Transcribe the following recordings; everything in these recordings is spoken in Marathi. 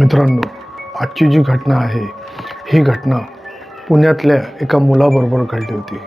मित्रांनो आजची जी घटना आहे ही घटना पुण्यातल्या एका मुलाबरोबर घडली होती.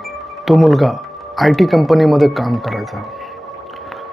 तो मुलगा आय टी कंपनीमध्ये काम करायचा.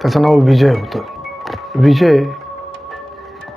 त्याचं नाव विजय होतं. विजय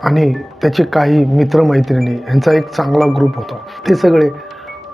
आणि त्याचे काही मित्रमैत्रिणी यांचा एक चांगला ग्रुप होता. ते सगळे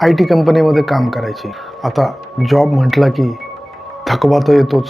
आय टी कंपनीमध्ये काम करायचे. आता जॉब म्हटला की थकवा तर येतोच.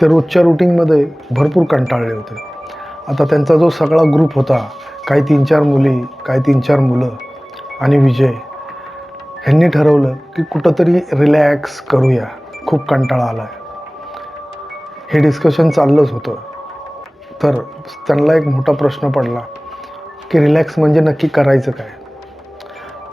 ते रोजच्या रुटीनमध्ये भरपूर कंटाळले होते. आता त्यांचा जो सगळा ग्रुप होता काही तीन चार मुली काही तीन चार मुलं आणि विजय ह्यांनी ठरवलं की कुठंतरी रिलॅक्स करूया. खूप कंटाळा आला आहे हे डिस्कशन चाललंच होतं. तर त्यांना एक मोठा प्रश्न पडला की रिलॅक्स म्हणजे नक्की करायचं काय?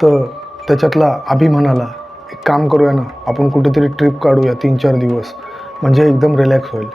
तर त्याच्यातला अभि म्हणाला एक काम करूया ना आपण कुठेतरी ट्रिप काढूया तीन चार दिवस. म्हणजे एकदम रिलॅक्स होईल.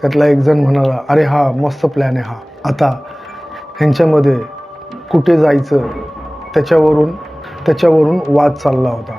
त्यातला एक जण म्हणाला अरे हा मस्त प्लॅन आहे हा. आता ह्यांच्यामध्ये कुठे जायचं? त्याच्यावरून त्याच्यावरून वाद चालला होता.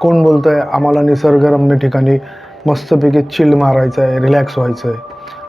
कोण बोलतं आहे आम्हाला निसर्गरम्य ठिकाणी मस्तपैकी चिल मारायचं आहे रिलॅक्स व्हायचं आहे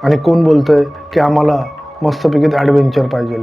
आणि कोण बोलतं आहे की आम्हाला मस्तपैकी ॲडव्हेंचर पाहिजे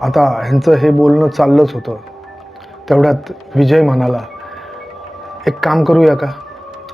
आता ह्यांचं हे बोलणं चाललंच होतं. तेवढ्यात विजय म्हणाला एक काम करूया का?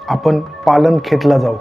आपण पालन खेतला जाऊ.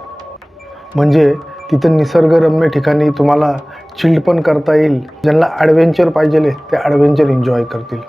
म्हणजे तिथं निसर्गरम्य ठिकाणी तुम्हाला चिल्ड पण करता येईल. ज्यांना ॲडव्हेंचर पाहिजेले ते ॲडव्हेंचर एन्जॉय करतील.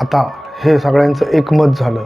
आता हे सगळ्यांचं एकमत झालं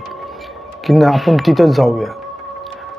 की ना आपण तिथंच जाऊया.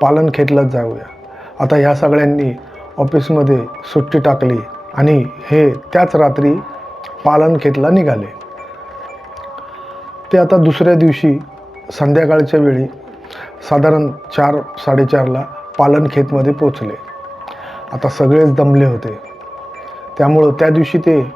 पालन खेतलाच जाऊया. आता ह्या सगळ्यांनी ऑफिसमध्ये सुट्टी टाकली आणि हे त्याच रात्री पालन खेतला निघाले. ते आता दुसऱ्या दिवशी संध्याकाळच्या वेळी साधारण चार साडेचारला पालनखेतमध्ये पोचले. आता सगळेच दमले होते. त्यामुळं त्या दिवशी ते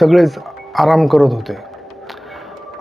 सगळेच आराम करत होते.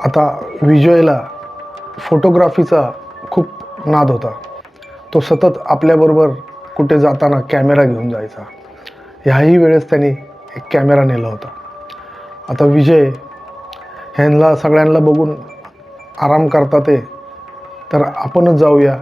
आता विजयला फोटोग्राफीचा खूप नाद होता. तो सतत आपल्याबरोबर कुठे जाताना कॅमेरा घेऊन जायचा. ह्याही वेळेस त्यांनी एक कॅमेरा नेला होता. आता विजय ह्यांना सगळ्यांना बघून आराम करता ते तर आपणच जाऊया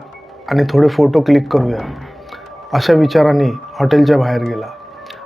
आणि थोडे फोटो क्लिक करूया. अशा विचाराने हॉटेलच्या बाहेर गेला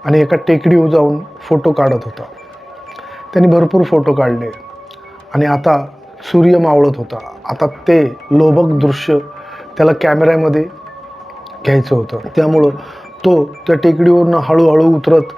आणि एका टेकडीवर जाऊन फोटो काढत होता. त्यांनी भरपूर फोटो काढले आणि आता सूर्य मावळत होता. आता ते लोभक दृश्य त्याला कॅमेऱ्यामध्ये घ्यायचं होतं. त्यामुळं तो त्या टेकडीवरनं हळूहळू उतरत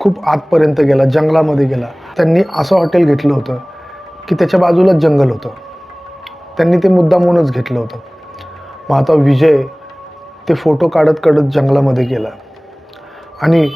खूप आतपर्यंत गेला जंगलामध्ये गेला. त्यांनी असं हॉटेल घेतलं होतं की त्याच्या बाजूलाच जंगल होतं. त्यांनी ते मुद्दामूनच घेतलं होतं. मग आता विजय ते फोटो काढत काढत जंगलामध्ये गेला. आणि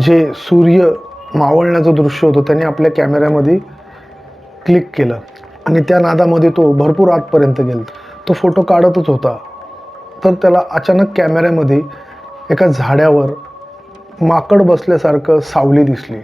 जे सूर्य मावळण्याचं दृश्य होतं त्याने आपल्या कॅमेऱ्यामध्ये क्लिक केलं. आणि त्या नादामध्ये तो भरपूर आतपर्यंत गेला. तो फोटो काढतच होता. तर त्याला अचानक कॅमेऱ्यामध्ये एका झाडावर माकड बसल्यासारखं सावली दिसली.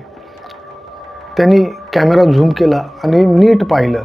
त्यांनी कॅमेरा झूम केला आणि नीट पाहिलं.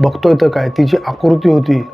बघतोय तर काय तिची आकृती होती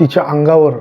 तिच्या अंगावर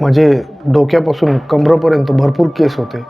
म्हणजे डोक्यापासून कमरपर्यंत भरपूर केस होते.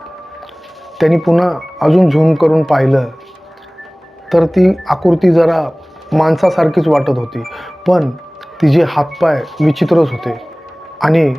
त्यांनी पुन्हा अजून झूम करून पाहिलं तर ती आकृती जरा माणसासारखीच वाटत होती. पण तिचे हातपाय विचित्रच होते आणि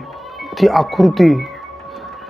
ती आकृती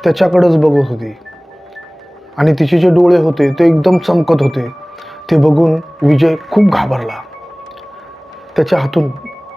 त्याच्याकडंच बघत होती. आणि तिचे जे डोळे होते ते एकदम चमकत होते. ते बघून विजय खूप घाबरला. त्याच्या हातून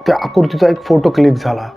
त्या आकृतीचा एक फोटो क्लिक झाला.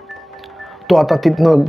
तो आता तिथनं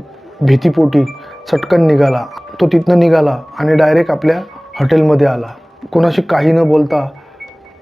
भीतीपोटी चटकन निघाला. तो तिथनं निघाला आणि डायरेक्ट आपल्या हॉटेलमध्ये आला. कोणाशी काही न बोलता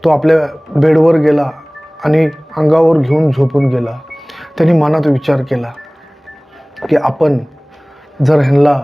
तो आपल्या बेडवर गेला आणि अंगावर घेऊन झोपून गेला. त्यांनी मनात विचार केला की आपण जर ह्यांना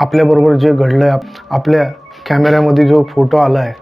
आपल्याबरोबर जे घडलं आहे आपल्या कॅमेऱ्यामध्ये जो फोटो आला आहे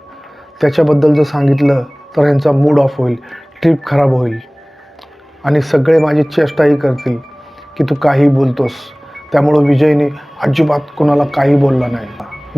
त्याच्याबद्दल जर सांगितलं तर ह्यांचा मूड ऑफ होईल ट्रिप खराब होईल. आणि सगळे माझी चेष्टाही करतील. की तू काही बोलतोस. त्यामुळं विजयने अजिबात कोणाला काही बोलला नाही.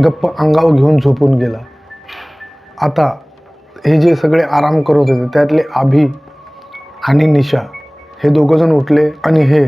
गप्प अंगावर घेऊन झोपून गेला. आता हे जे सगळे आराम करत होते त्यातले आभी आणि निशा हे दोघंजण उठले आणि हे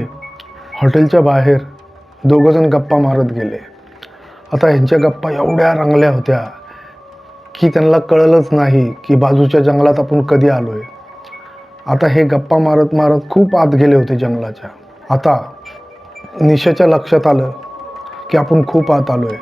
हॉटेलच्या बाहेर दोघंजण गप्पा मारत गेले. आता ह्यांच्या गप्पा एवढ्या रंगल्या होत्या की त्यांना कळलंच नाही की बाजूच्या जंगलात आपण कधी आलो आहे आता हे गप्पा मारत मारत खूप आत गेले होते जंगलाच्या. आता निशाच्या लक्षात आलं की आपण खूप आत आलो आहे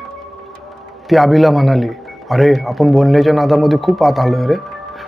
ती आबीला म्हणाली अरे आपण बोलण्याच्या नादामध्ये खूप आत आहे रे.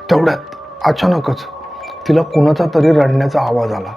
तेवढ्यात अचानकच तिला कुणाचा तरी रडण्याचा आवाज आला.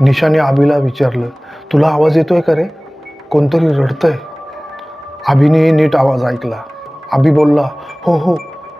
निशाने आबीला विचारलं तुला आवाज येतोय का रे? कोणतरी रडतंय. आबीने नीट आवाज ऐकला. आबी बोलला हो हो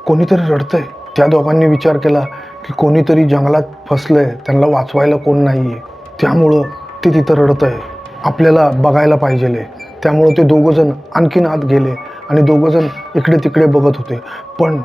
कोणीतरी रडतंय. त्या दोघांनी विचार केला की कोणीतरी जंगलात फसलंय त्यांना वाचवायला कोण नाही आहे त्यामुळं ते तिथं रडतंय. आपल्याला बघायला पाहिजे त्यामुळं ते दोघंजण आणखीन आत गेले आणि दोघंजण इकडे तिकडे बघत होते. पण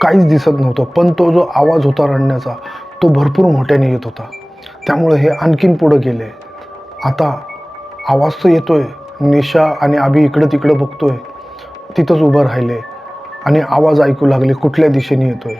काहीच दिसत नव्हतं. पण तो जो आवाज होता रडण्याचा तो भरपूर मोठ्याने येत होता. त्यामुळे हे आणखीन पुढं गेले. आता आवाज तर येतोय. निशा आणि आभी इकडं तिकडं बघतोय. तिथंच उभं राहिले आणि आवाज ऐकू लागले कुठल्या दिशेने येतोय.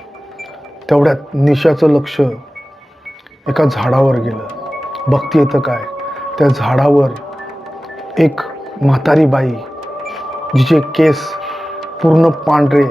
तेवढ्यात निशाचं लक्ष एका झाडावर गेलं. भक्ती येतं काय? त्या झाडावर एक म्हातारी बाई जिचे केस पूर्ण पांढरे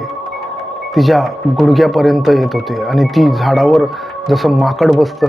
तिच्या गुडघ्यापर्यंत येत होते आणि ती झाडावर जसं माकड बसतं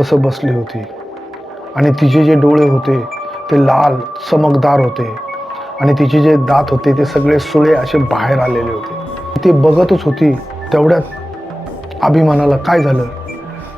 तसं बसली होती. आणि तिचे जे डोळे होते ते लाल चमकदार होते. आणि तिचे जे दात होते ते सगळे सुळे असे बाहेर आलेले होते. ते बघतच होती तेवढ्यात अभिमानाला काय झालं?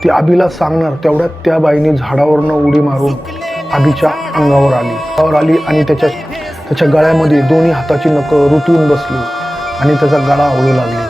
ती आबीला सांगणार तेवढ्यात त्या बाईने झाडावरनं उडी मारून आबीच्या अंगावर आली. अंगावर आली आणि त्याच्या त्याच्या गळ्यामध्ये दोन्ही हाताची नकं रुतवून बसली आणि त्याचा गळा आवळू लागली.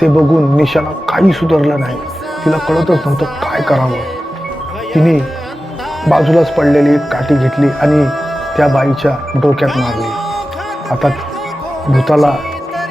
ते बघून निशाला काही सुधारलं नाही. तिला कळतच नव्हतं काय करावं. तिने बाजूलाच पडलेली एक काठी घेतली आणि त्या बाईच्या डोक्यात मारली. आता भूताला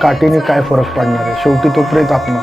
काठीने काय फरक पडणार आहे? शेवटी तो प्रेत आपण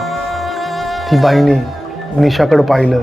ती बाईने निशाकडं पाहिलं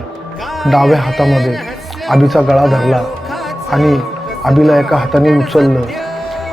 डाव्या हातामध्ये आबीचा गळा धरला आणि आबीला एका हाताने उचललं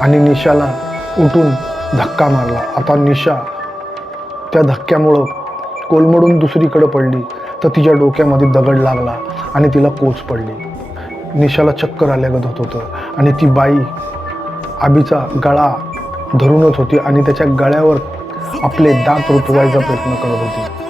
आणि निशाला उठून धक्का मारला. आता निशा त्या धक्क्यामुळं कोलमडून दुसरीकडे पडली तर तिच्या डोक्यामध्ये दगड लागला आणि तिला कोच पडली. निशाला चक्कर आल्यागत होत होतं आणि ती बाई आबीचा गळा धरूनच होती आणि त्याच्या गळ्यावर आपले दात रुतवायचा प्रयत्न करत होती.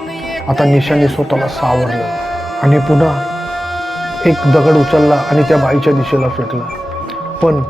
आता निशाने स्वतःला सावरलं आणि पुन्हा एक दगड उचलला आणि त्या बाईच्या दिशेला फेकला. पण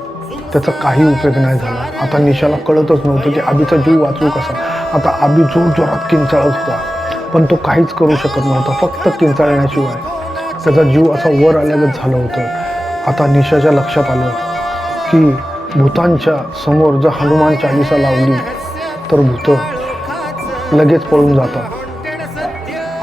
त्याचा काही उपयोग नाही झाला. आता निशाला कळतच नव्हतं की आबीचा जीव वाचवू कसा. आता आबी जोर जोरात किंचाळत होता. पण तो काहीच करू शकत नव्हता फक्त किंचाळण्याशिवाय. त्याचा जीव असा वर आल्यागत झालं होतं. आता निशाच्या लक्षात आलं की भूतांच्या समोर जर हनुमान चालिसा लावली तर भूत लगेच पळून जातात.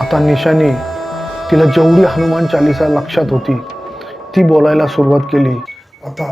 आता निशाने तिला जेवढी हनुमान चालिसा लक्षात होती ती बोलायला सुरुवात केली. आता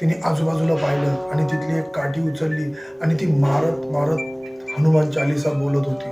तिने आजूबाजूला पाहिलं आणि तिथली एक काठी उचलली आणि ती मारत मारत हनुमान चालिसा बोलत होती.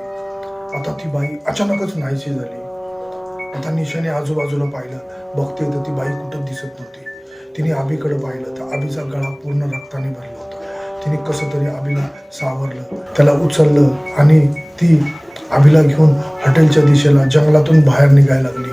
आता ती बाई अचानकच नाहीशी झाली. आता निशाने आजूबाजूला पाहिलं बघते तर ती बाई कुठं दिसत नव्हती. तिने आबीकडे पाहिलं तर आबीचा गळा पूर्ण रक्ताने भरला होता. तिने कसं तरी आबीला सावरलं त्याला उचललं आणि ती आबीला घेऊन हॉटेलच्या दिशेला जंगलातून बाहेर निघायला लागली.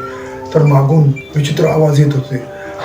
तर मागून विचित्र आवाज येत होते.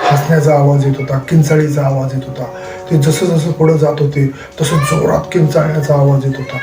हसण्याचा आवाज येत होता किंचाळीचा आवाज येत होता. ते जसं जसं पुढं जात होते तसं जोरात किंचाळण्याचा आवाज येत होता.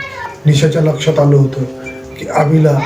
निशाच्या लक्षात आलं होतं की आबीला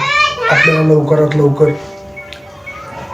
आपल्याला लवकरात लवकर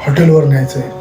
हॉटेलवर न्यायचं आहे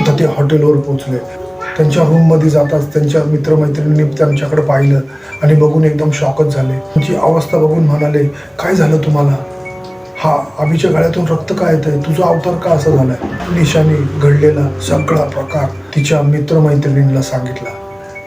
आता ते हॉटेलवर पोचले त्यांच्या रूममध्ये जाताच त्यांच्या मित्रमैत्रिणींनी त्यांच्याकडे पाहिलं आणि बघून एकदम शॉकच झाले. त्यांची अवस्था बघून म्हणाले काय झालं तुम्हाला? हा आबीच्या गळ्यातून रक्त काय येत आहे तुझा अवतार का असा झालाय? निशाने घडलेला सगळा प्रकार तिच्या मित्रमैत्रिणींना सांगितला.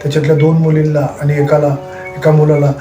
त्याच्यातल्या दोन मुलींना आणि एकाला एका मुलाला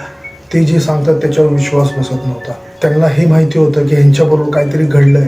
ते जे सांगतात त्याच्यावर विश्वास बसत नव्हता. त्यांना हे माहिती होतं की ह्यांच्याबरोबर काहीतरी घडलंय.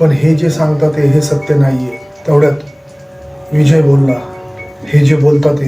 पण हे जे सांगतात ते हे सत्य नाही आहे तेवढ्यात विजय बोलला हे जे बोलतात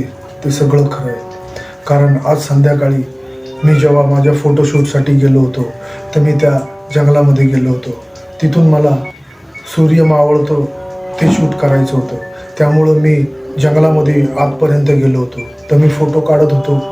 ते सगळं खरं आहे. कारण आज संध्याकाळी मी जेव्हा माझ्या फोटोशूटसाठी गेलो होतो तर मी त्या जंगलामध्ये गेलो होतो. तिथून मला सूर्य मावळतो ते शूट करायचं होतं. त्यामुळं मी जंगलामध्ये आतपर्यंत गेलो होतो. तर मी फोटो काढत होतो.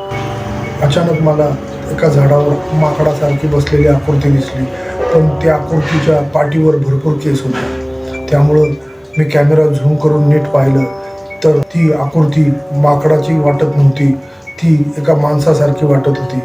अचानक मला एका झाडावर माकडासारखी बसलेली आकृती दिसली. पण त्या आकृतीच्या पाठीवर भरपूर केस होते. त्यामुळं मी कॅमेरा झूम करून नीट पाहिलं. तर ती आकृती माकडाची वाटत नव्हती. ती एका माणसासारखी वाटत होती.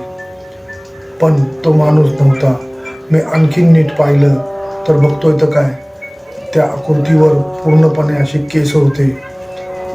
पण तो माणूस नव्हता. मी आणखीन नीट पाहिलं तर बघतोय तर काय. त्या आकृतीवर पूर्णपणे असे केस होते.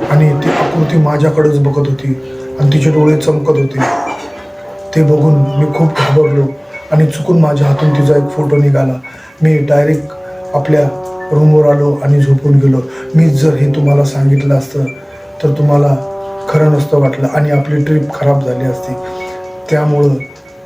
आणि ती आकृती माझ्याकडेच बघत होती. आणि तिचे डोळे चमकत होते. ते बघून मी खूप घाबरलो. आणि चुकून माझ्या हातून तिचा एक फोटो निघाला. मी डायरेक्ट आपल्या रूमवर आलो आणि झोपून गेलो. मीच जर हे तुम्हाला सांगितलं असतं तर तुम्हाला खरं नसतं वाटलं आणि आपली ट्रिप खराब झाली असती. त्यामुळं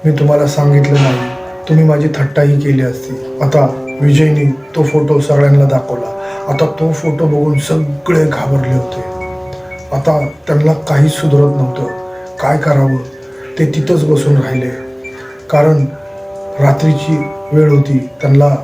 मी तुम्हाला सांगितलं नाही. तुम्ही माझी थट्टाही केली असती. आता विजयनी तो फोटो सगळ्यांना दाखवला. आता तो फोटो बघून सगळे घाबरले होते. आता त्यांना काहीच सुधरत नव्हतं. काय करावं? ते तिथंच बसून राहिले. कारण रात्रीची वेळ होती. त्यांना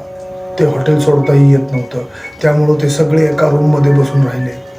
ते हॉटेल सोडताही येत नव्हतं. त्यामुळं ते सगळे एका रूममध्ये बसून राहिले.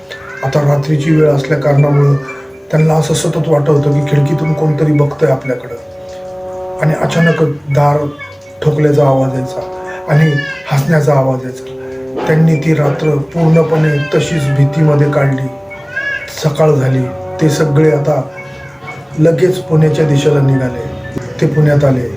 आता रात्रीची वेळ असल्या कारणामुळं त्यांना असं सतत वाटत होतं की खिडकीतून कोणतरी बघतंय आपल्याकडं. आणि अचानक दार ठोकल्याचा आवाज यायचा आणि हसण्याचा आवाज यायचा. त्यांनी ती रात्र पूर्णपणे तशीच भीतीमध्ये काढली. सकाळ झाली. ते सगळे आता लगेच पुण्याच्या दिशेला निघाले. ते पुण्यात आले.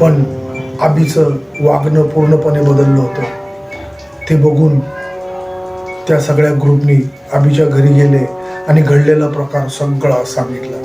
पण आबीचं वागणं पूर्णपणे बदललं होतं. ते बघून त्या सगळ्या ग्रुपनी आबीच्या घरी गेले आणि घडलेला प्रकार सगळा सांगितला.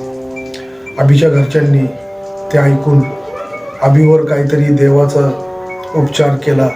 आबीच्या घरच्यांनी ते ऐकून आबीवर काहीतरी देवाचा उपचार केला.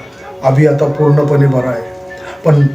अभि आता पूर्णपणे बरा आहे. पण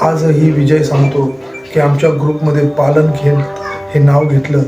आजही विजय सांगतो की आमच्या ग्रुपमध्ये पालन खेळ हे नाव घेतलं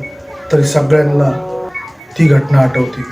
तरी सगळ्यांना ती घटना आठवते.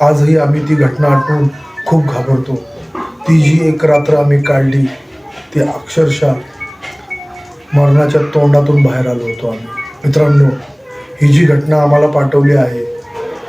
आजही आम्ही ती घटना आठवून खूप घाबरतो. ती जी एक रात्र आम्ही काढली ती अक्षरशः मरणाच्या तोंडातून बाहेर आलो होतो आम्ही. मित्रांनो ही जी घटना आम्हाला पाठवली आहे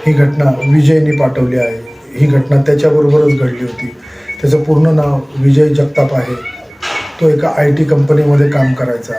ही घटना विजयने पाठवली आहे. ही घटना त्याच्याबरोबरच घडली होती. त्याचं पूर्ण नाव विजय जगताप आहे. तो एका आय टी कंपनीमध्ये काम करायचा.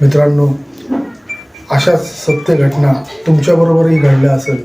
मित्रांनो अशाच सत्य घटना तुमच्याबरोबरही घडल्या असेल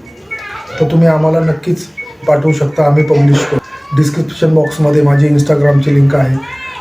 तर तुम्ही आम्हाला नक्कीच पाठवू शकता. आम्ही पब्लिश करू. डिस्क्रिप्शन बॉक्समध्ये माझी इंस्टाग्रामची लिंक आहे.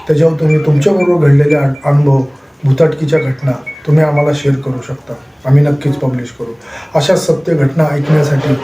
त्याच्यावर तुम्ही तुमच्याबरोबर घडलेले अनुभव भुताटकीच्या घटना तुम्ही आम्हाला शेअर करू शकता. आम्ही नक्कीच पब्लिश करू. अशा सत्य घटना ऐकण्यासाठी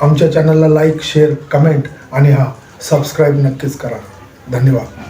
आमच्या चॅनलला लाईक शेअर कमेंट आणि हा सबस्क्राईब नक्कीच करा. धन्यवाद.